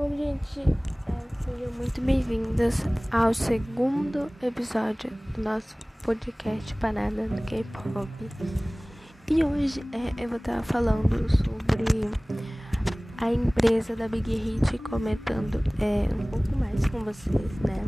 Bom, gente, é, sejam muito bem-vindas ao segundo episódio do nosso podcast Parada do K-Pop. E hoje é, eu vou estar falando sobre a empresa da Big Hit, comentando é, um pouco mais com vocês, né?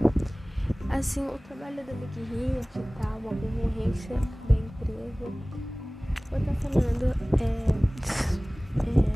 Assim, o trabalho da Big Hit e tal, uma concorrência da empresa. Vou estar falando é, é,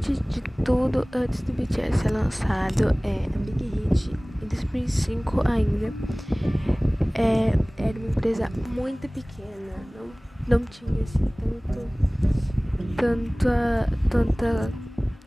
Antes de tudo, antes do BTS ser lançado, é, a Big Hit, em 2005 ainda, é, era uma empresa muito pequena, não, não tinha assim tanto, tanta, tanta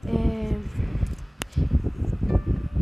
é,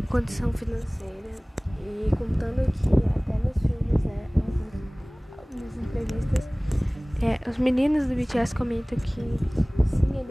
condição financeira. E contando que até nos filmes, né, nas entrevistas, é, os meninos do BTS comentam que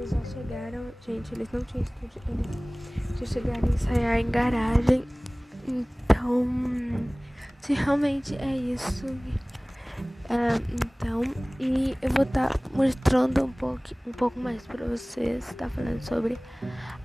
eles já chegaram, gente, eles não tinham estúdio, eles já chegaram a ensaiar em garagem. Então, se realmente é isso. É, então, e eu vou estar tá mostrando um pouco, um pouco mais pra vocês, tá falando sobre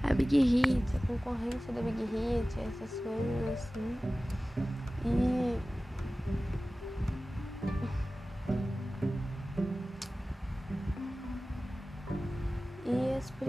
a Big Hit, a concorrência da Big Hit, essas coisas assim.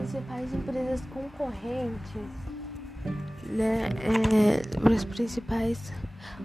Principais empresas concorrentes, né, é, as principais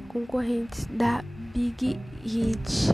concorrentes da Big Hit,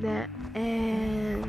né, é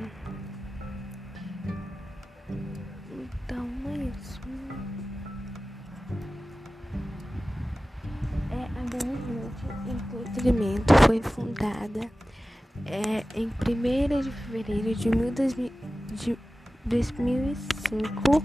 Entretenimento foi fundada é, em 1 de fevereiro de, de 2005.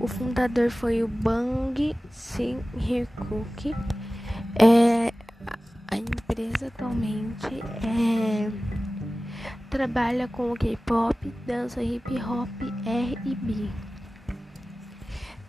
O fundador foi o Bang Sin-hyuk. É, a empresa atualmente é, trabalha com K-pop, dança hip hop, R&B.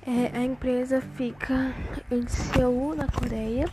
É, a empresa fica em Seul, na Coreia.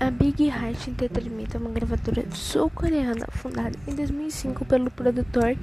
A Big Hit Entertainment é uma gravadora sul-coreana fundada em 2005 pelo produtor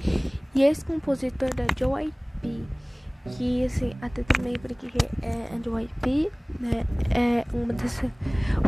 e ex-compositor da JYP, que assim, até também porque é, a JYP né, é uma das,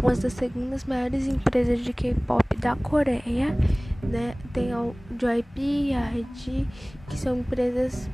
uma das segundas maiores empresas de K-pop da Coreia, né? Tem a JYP e a RG, que são empresas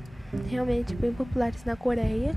realmente bem populares na Coreia,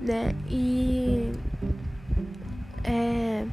né? E é,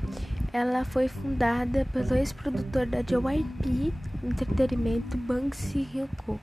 ela foi fundada pelo ex-produtor da JYP Entretenimento Bang Si-hyuk.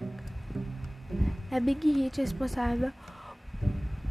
A Big Hit é responsável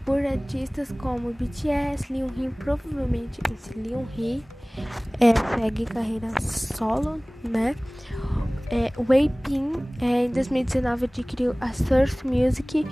por artistas como BTS, Leon provavelmente esse Leon é, segue carreira solo, né? É, Wei Pin é, em 2019 adquiriu a Source Music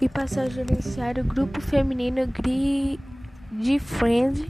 e passou a gerenciar o grupo feminino Gri de Friends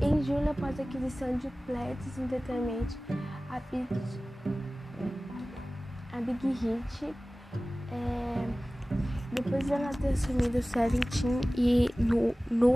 em julho, após a aquisição de Pledis Entertainment, a Big, a Big Hit, é, depois dela ter assumido o Seventeen e no, no,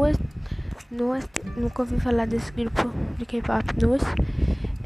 no, nunca ouvi falar desse grupo de K-pop, NUS,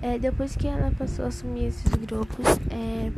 é, depois que ela passou a assumir esses grupos, é,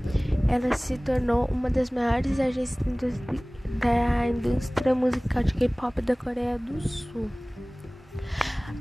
ela se tornou uma das maiores agências da indústria musical de K-pop da Coreia do Sul.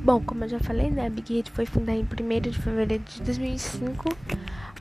Bom, como eu já falei, né, a Big Hit foi fundada em 1 de fevereiro de 2005,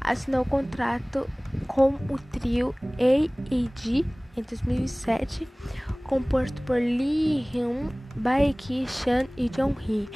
assinou o contrato com o trio A.E.G. em 2007, composto por Lee Hyun, Baeki Chan e Jong Hee.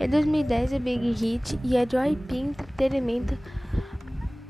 Em 2010, a Big Hit e a Joy Entretenimento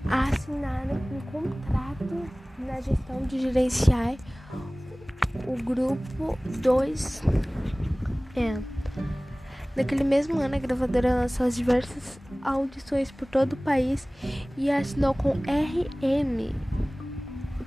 assinaram um contrato na gestão de gerenciar o grupo 2 m Naquele mesmo ano, a gravadora lançou as diversas audições por todo o país e assinou com RM,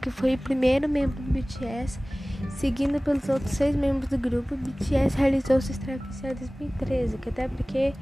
que foi o primeiro membro do BTS, seguindo pelos outros seis membros do grupo. BTS realizou sua estreia oficial em 2013, que até porque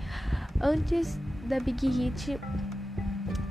antes da Big Hit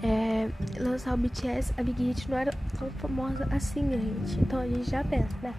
é, lançar o BTS, a Big Hit não era tão famosa assim, gente. Então a gente já pensa, né?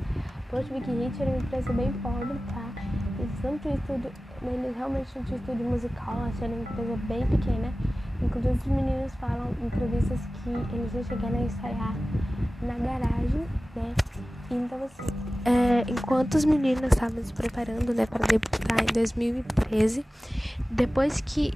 Post Big Hit era uma empresa bem pobre, tá? Eles não tinham estúdio, eles realmente não tinham estúdio musical, era uma empresa bem pequena. Inclusive os meninos falam em entrevistas que eles já chegaram a ensaiar na garagem, né? Então assim, é, enquanto os meninos estavam se preparando, né, para debutar em 2013, depois que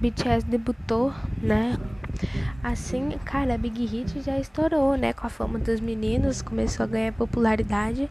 BTS debutou, né, Assim, cara, a Big Hit já estourou, né? Com a fama dos meninos, começou a ganhar popularidade.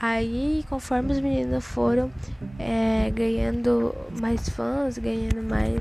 Aí, conforme os meninos foram é, ganhando mais fãs, ganhando mais,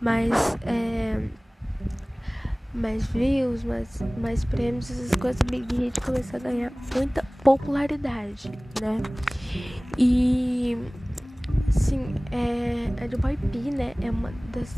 mais, é, mais views, mais, mais prêmios, essas coisas, a Big Hit começou a ganhar muita popularidade, né? E, sim, é, a do P, né? É uma das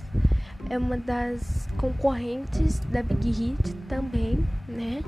é uma das concorrentes da Big Hit também, né?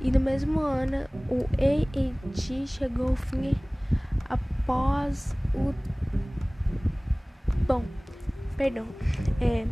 E no mesmo ano, o AAT chegou ao fim após o. Bom, perdão. É,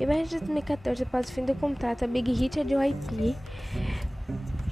em março de 2014, após o fim do contrato, a Big Hit e a JYP,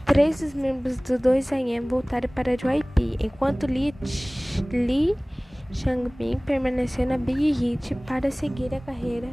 três dos membros do 2AM voltaram para a JYP, enquanto Lee, Lee Changbin permaneceu na Big Hit para seguir a carreira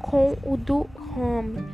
com o do Home.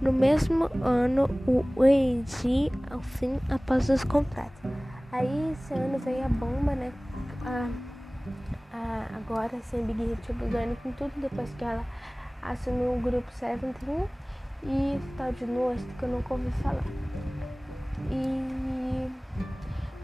No mesmo ano, o Weiji ao fim após os contratos. Aí esse ano veio a bomba, né? A, a, agora sem Big Hit ganhando com tudo depois que ela assumiu o grupo Seventeen e tal de Lost que eu nunca ouvi falar. E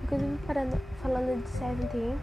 inclusive parando, falando de Seventeen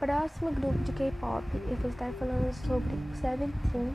próximo grupo de K-pop, eu vou estar falando sobre o Seventeen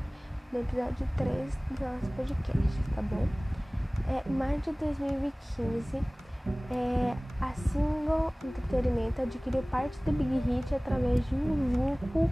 no episódio 3 do nosso podcast, tá bom? É, em março de 2015, é, a Single Entretenimento adquiriu parte do Big Hit através de um vínculo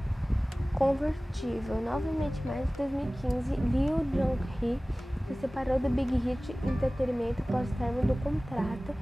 convertível. Novamente, em março de 2015, Liu Jong-hee se separou do Big Hit Entretenimento após o do contrato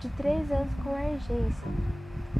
de três anos com a agência.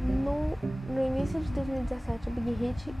No, no início de 2017, a Big Hit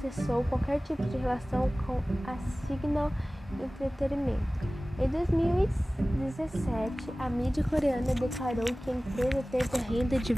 cessou qualquer tipo de relação com a Signal Entretenimento. Em 2017, a mídia coreana declarou que a empresa teve renda de,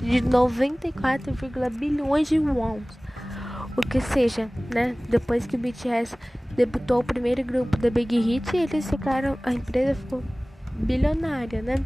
de 94, bilhões de wons. O que seja, né? Depois que o BTS debutou o primeiro grupo da Big Hit, eles ficaram, a empresa ficou bilionária, né?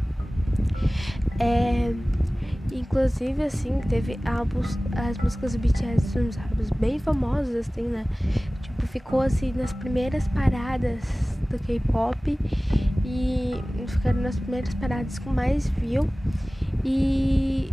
É, Inclusive, assim, teve álbuns, as músicas do BTS, uns álbuns bem famosos, assim, né? Tipo, ficou assim nas primeiras paradas do K-pop e ficaram nas primeiras paradas com mais view. E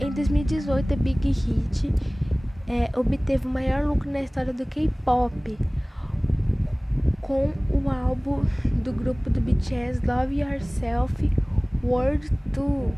em 2018, a Big Hit é, obteve o maior lucro na história do K-pop com o álbum do grupo do BTS Love Yourself World Tour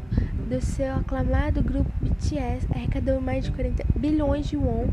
do seu aclamado grupo BTS arrecadou mais de 40 bilhões de won,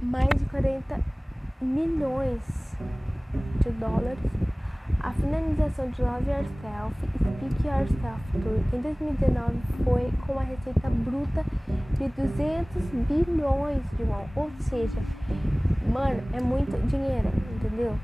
mais de 40 milhões de dólares. A finalização de Love Yourself Speak Yourself Tour em 2019 foi com uma receita bruta de 200 bilhões de won, ou seja, mano, é muito dinheiro, entendeu?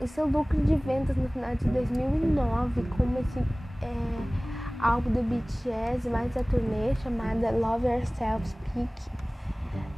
E seu lucro de vendas no final de 2009, como esse é, álbum do BTS mais a turnê chamada Love Yourself Speak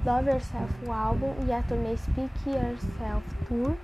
Love Yourself o álbum e a turnê Speak Yourself Tour.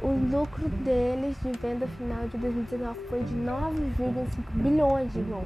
O lucro deles de venda final de 2019 foi de 9,5 bilhões de won.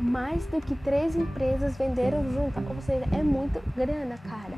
Mais do que três empresas venderam juntas, ou seja, é muito grana, cara.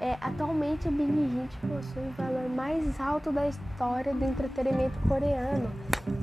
É, atualmente a Big Hit possui o valor mais alto da história do entretenimento coreano,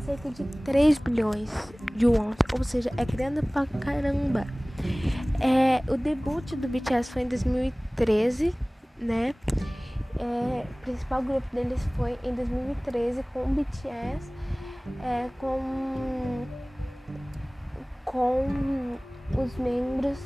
cerca de 3 bilhões de wons, ou seja, é grande pra caramba. É, o debut do BTS foi em 2013, né? É, o principal grupo deles foi em 2013 com o BTS, é, com, com os membros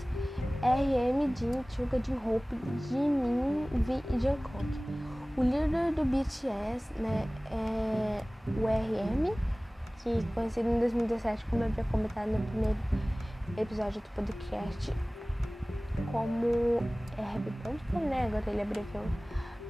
RM, Jin, Chuga, Jin-Hope, Jimin, V e Jungkook. O líder do BTS, né, é o RM, que conhecido em 2017, como eu havia comentado no primeiro episódio do podcast, como RB Monster, né, agora ele abreviou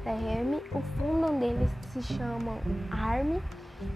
RM. O fundão deles se chama ARMY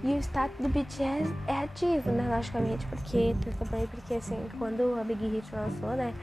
E o status do BTS é ativo, né? Logicamente, porque também porque assim, quando a Big Hit lançou, né?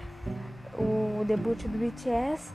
O debut do BTS,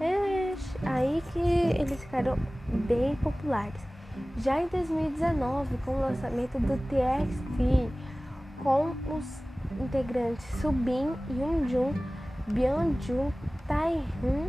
é aí que eles ficaram bem populares. Já em 2019, com o lançamento do TXT, com os integrantes Subin, Yoonjun, Byungjoon, Taehyun,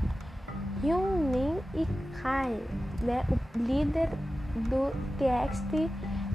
Hyunmin e Kai, né? O líder do TXT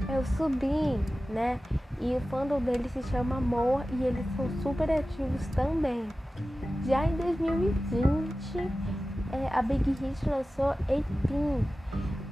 é o Subin, né? E o fandom dele se chama Moa e eles são super ativos também. Já em 2020, é, a Big Hit lançou Pin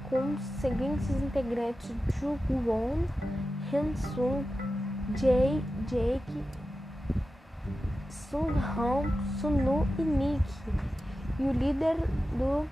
com os seguintes integrantes Jungwon, Hyunsung, Jay, Jake, Sunghong, Sunu e Nick. E o líder do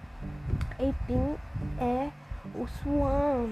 Pin é o Swan.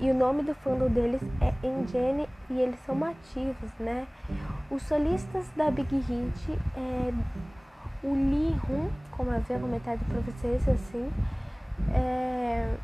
E o nome do fundo deles é Engine e eles são ativos, né? Os solistas da Big Hit é o Hun, como havia comentado para vocês, assim. É,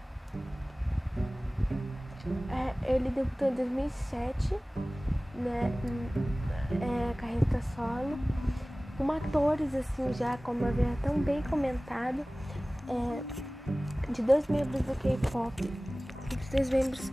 é, ele debutou em 2007, né? É, carreira solo. Com atores, assim, já, como havia tão bem comentado. É, de dois membros do K-pop, os três membros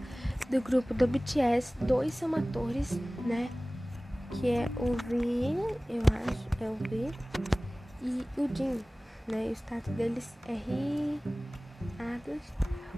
do grupo do BTS, dois são atores, né? Que é o V, eu acho, é o V, e o Jin, né? o status deles é riados.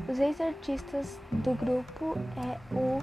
Os ex-artistas do grupo é o.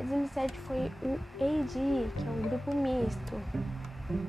Em 2007 foi o AD, que é um grupo misto,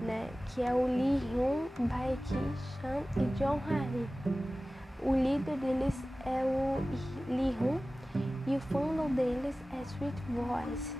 né? Que é o Lee Hyun, Baeki Chan e John Harry. O líder deles é o Lee Hun e o fandom deles é Sweet Voice.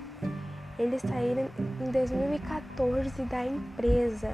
Eles saíram em 2014 da empresa.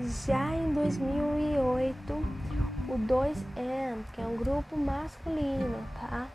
Já em 2008, o 2M, que é um grupo masculino, tá?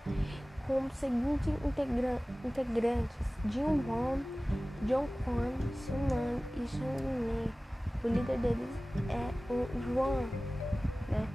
Com os seguintes integra integrantes: Jin Won, John Kwon, Sunan e Shang O líder deles é o João, né?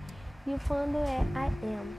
E o fandom é Am.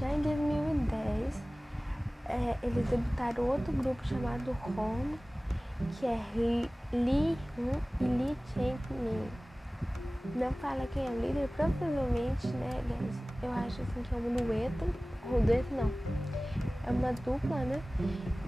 Já em 2010, é, eles debutaram outro grupo chamado Home, que é Lee Hun e Lee Chang Min. Não fala quem é o líder, provavelmente, né, Eu acho assim que é um dueto, ou não. É uma dupla, né?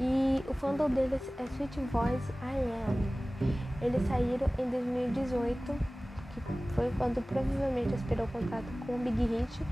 E o fandom deles é Sweet Voice I Am. Eles saíram em 2018 que foi quando provavelmente esperou o contrato com o Big Hit.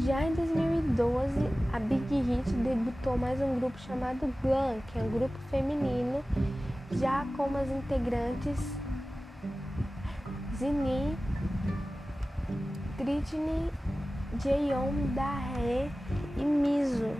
Já em 2012, a Big Hit debutou mais um grupo chamado Glam, que é um grupo feminino, já com as integrantes Zini, Britney, Jaeon, Dahe e Miso.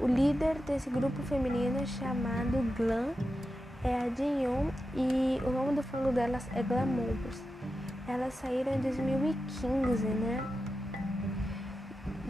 O líder desse grupo feminino chamado Glam é a Jaeon e o nome do fã delas é Glamours. Elas saíram em 2015, né?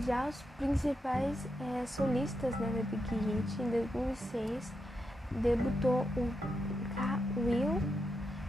Já os principais é, solistas né, da Big Hit, em 2006, debutou o. Will.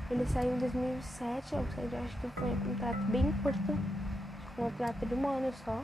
Ele saiu em 2007, ou seja, acho que foi um contrato bem curto, um contrato de um ano só.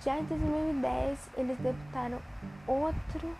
Já em 2010, eles debutaram outro,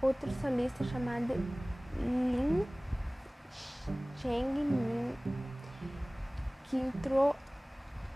outro solista chamado Lin Cheng Min que entrou,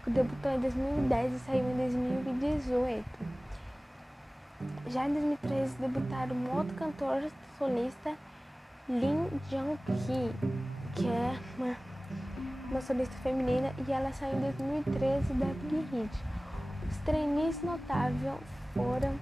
debutou em 2010 e saiu em 2018. Já em 2013 debutaram um outro cantor solista, Lin Jong-ki, que é uma, uma solista feminina e ela saiu em 2013 da Big Hit. Os trainees notáveis foram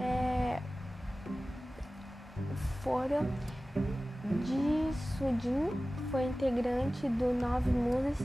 é, foram Ji Sujin foi integrante do Nove Musas,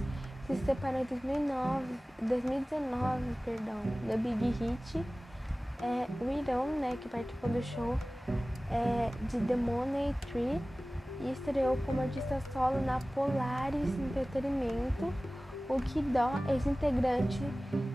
se separou em 2009, 2019 perdão, da Big Hit. É, o Irão, né, que participou do show é, de The Money Tree e estreou como artista solo na Polaris Entretenimento. O Kido, ex-integrante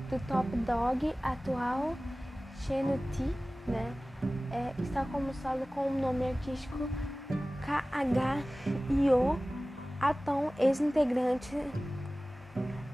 do Top Dog, atual Chenuti, né, é, está como solo com o nome artístico KHIO Atom, ex-integrante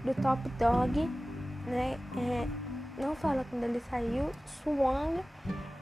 do Top Dog, né? É, não fala quando ele saiu. Swang,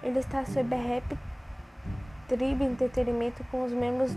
ele está sob a Rap Tribe Entretenimento com os membros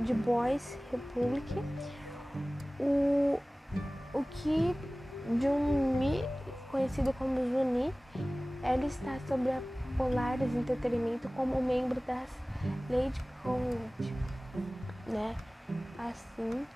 de Boys Republic. O, o que Junmi, conhecido como Juni, ele está sob a Polaris Entretenimento como membro das Lady Community, né? Assim,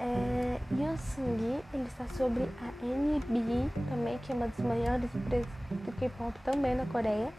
é, Yansung, ele está sobre a NB também, que é uma das maiores empresas do K-pop também na Coreia.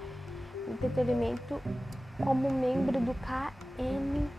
Entretenimento como membro do KNN,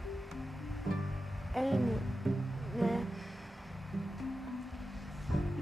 né?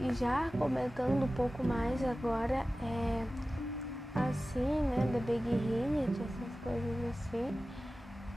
E já comentando um pouco mais agora, é assim, né, da Big Hit, essas coisas assim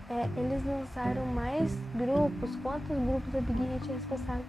é, eles lançaram mais grupos. Quantos grupos a Big Hit eles passaram?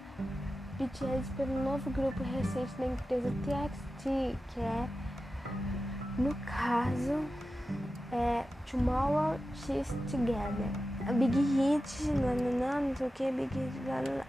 BTS pelo novo grupo recente da empresa TXT, que é, no caso, é Tomorrow X Together. A Big Hit, não, não, sei o que, Big Hit,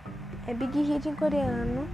é Big Hit em coreano.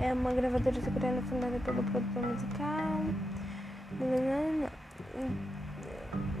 É uma gravadora coreana fundada pelo produtor musical. Não.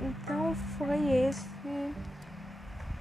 Então foi esse,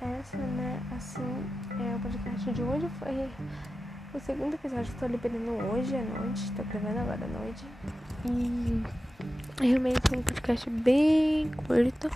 essa, né, assim, é o podcast de hoje. Foi o segundo episódio que estou liberando hoje à noite, estou gravando agora à noite. E realmente é um podcast bem curto,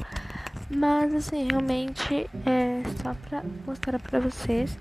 mas assim, realmente é só pra mostrar pra vocês.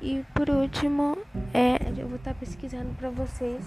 E por último, é, eu vou estar pesquisando pra vocês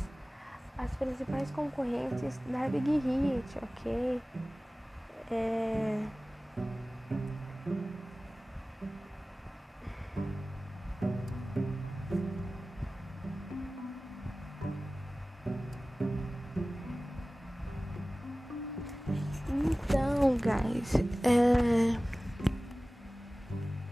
as principais concorrentes da Big Hit, ok? É... Então, guys, é...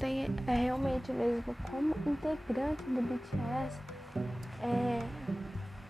tem é realmente mesmo como integrante do BTS é,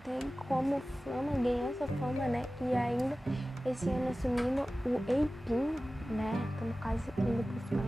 tem como fama, ganhar essa fama, né? E ainda esse ano assumindo o A-Pin, né? Então, no caso, indo pro final,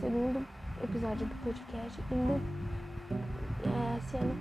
segundo episódio do podcast, indo é, esse ano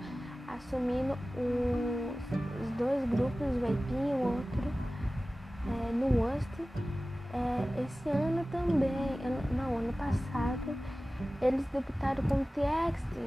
assumindo os, os dois grupos, o A-Pin e o outro é, no Worst é, esse ano também, ano, não, ano passado, eles debutaram com TXT.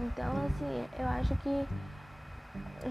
Então, assim, eu acho que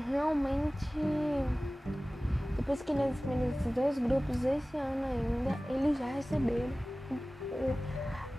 realmente, depois que eles esses dois grupos, esse ano ainda, eles já receberam.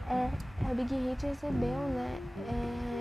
É, a Big Hit recebeu, né? É,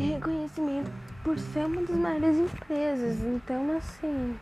reconhecimento por ser uma das maiores empresas. Então, assim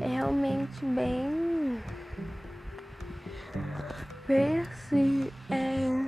é realmente bem. Bem assim. É,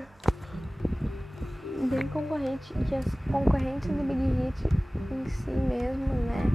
bem concorrente. E as concorrentes do Big Hit em si mesmo, né?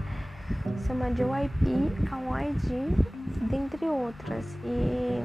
São a JYP, a YG, dentre outras. E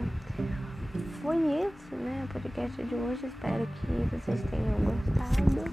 foi esse, né? O podcast de hoje. Espero que vocês tenham gostado.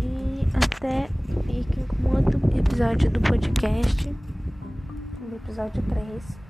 E até fiquem com outro episódio do podcast episódio 3.